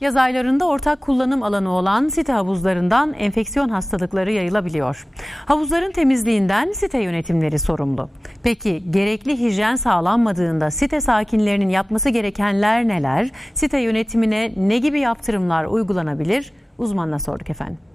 Yaz aylarında ortak kullanım alanı olan site havuzlarından enfeksiyon hastalıkları yayılabiliyor. Havuzların temizliğinden site yönetimleri sorumlu. Peki gerekli hijyen sağlanmadığında site sakinlerinin yapması gerekenler neler? Site yönetimine ne gibi yaptırımlar uygulanabilir? Uzmanla sorduk efendim.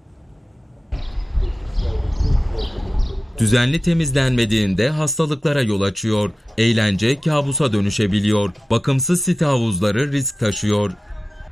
Düzenli temizlenmediğinde hastalıklara yol açıyor. Eğlence kabusa dönüşebiliyor. Bakımsız site havuzları risk taşıyor.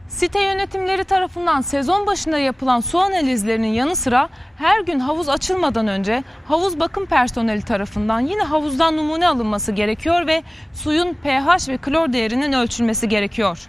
Site yönetimleri tarafından sezon başında yapılan su analizlerinin yanı sıra her gün havuz açılmadan önce havuz bakım personeli tarafından yine havuzdan numune alınması gerekiyor ve suyun pH ve klor değerinin ölçülmesi gerekiyor.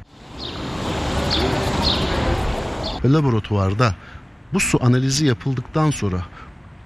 laboratuvarda bu su analizi yapıldıktan sonra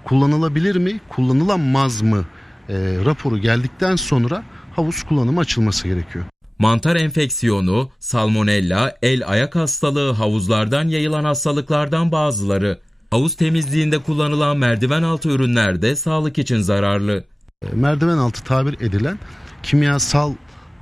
kullanılabilir mi, kullanılamaz mı e, raporu geldikten sonra havuz kullanımı açılması gerekiyor. Mantar enfeksiyonu, salmonella, el ayak hastalığı havuzlardan yayılan hastalıklardan bazıları. Havuz temizliğinde kullanılan merdiven altı ürünler de sağlık için zararlı. E, merdiven altı tabir edilen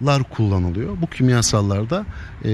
kimyasallar kullanılıyor. Bu kimyasallarda e,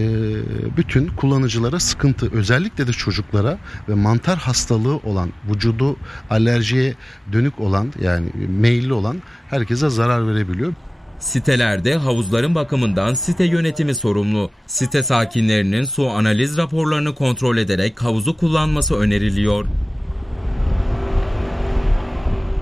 bütün kullanıcılara sıkıntı, özellikle de çocuklara ve mantar hastalığı olan, vücudu alerjiye dönük olan yani meyilli olan herkese zarar verebiliyor. Sitelerde havuzların bakımından site yönetimi sorumlu. Site sakinlerinin su analiz raporlarını kontrol ederek havuzu kullanması öneriliyor.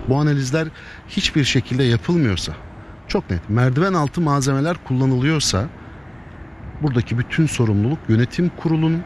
bu analizler hiçbir şekilde yapılmıyorsa çok net merdiven altı malzemeler kullanılıyorsa buradaki bütün sorumluluk yönetim kurulunun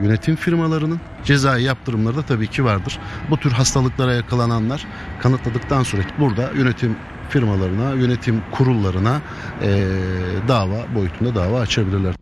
yönetim firmalarının cezai yaptırımları da tabii ki vardır. Bu tür hastalıklara yakalananlar kanıtladıktan sonra burada yönetim firmalarına, yönetim kurullarına eee, dava boyutunda dava açabilirler.